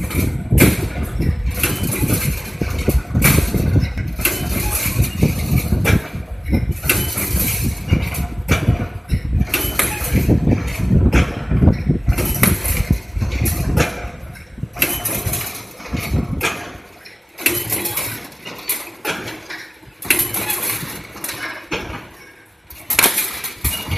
Mm-hmm.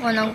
我能